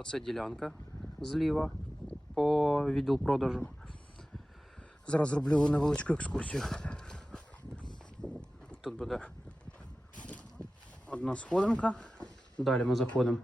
Оце ділянка зліва по відділ продажу. Зараз зроблю невеличку екскурсію. Тут буде одна сходинка. Далі ми заходимо.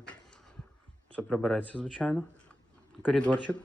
Це прибереться, звичайно. Коридорчик.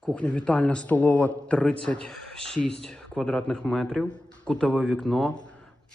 Кухня вітальня столова 36 квадратних метрів. Кутове вікно.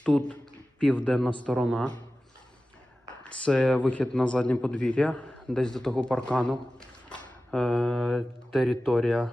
Тут південна сторона. Це вихід на заднє подвір'я, десь до того паркану. Е, територія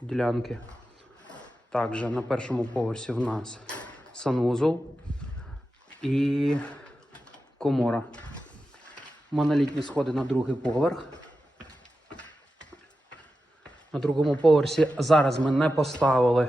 ділянки. Також на першому поверсі в нас санвузол і комора. Монолітні сходи на другий поверх. На другому поверсі зараз ми не поставили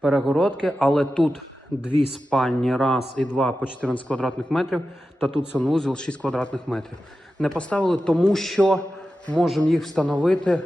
перегородки, але тут дві спальні, раз і два по 14 квадратних метрів, та тут санузел 6 квадратних метрів. Не поставили, тому що можемо їх встановити.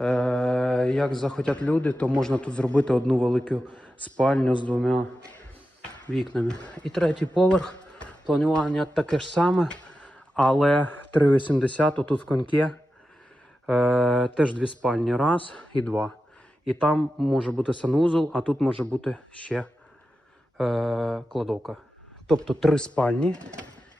Е, як захотять люди, то можна тут зробити одну велику спальню з двома вікнами. І третій поверх. Планування таке ж саме, але 3,80 отут в коньке. Е, теж дві спальні, раз і два. І там може бути санузел, а тут може бути ще е, кладовка. Тобто три спальні.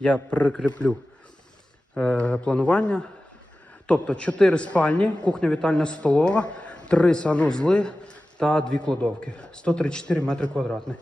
Я прикріплю е, планування. Тобто чотири спальні, кухня вітальня столова, три санузли та дві кладовки. 134 метри квадратні.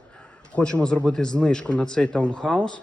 Хочемо зробити знижку на цей таунхаус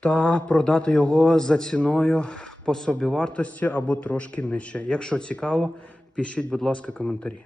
та продати його за ціною по собівартості або трошки нижче. Якщо цікаво, пишіть, будь ласка, коментарі.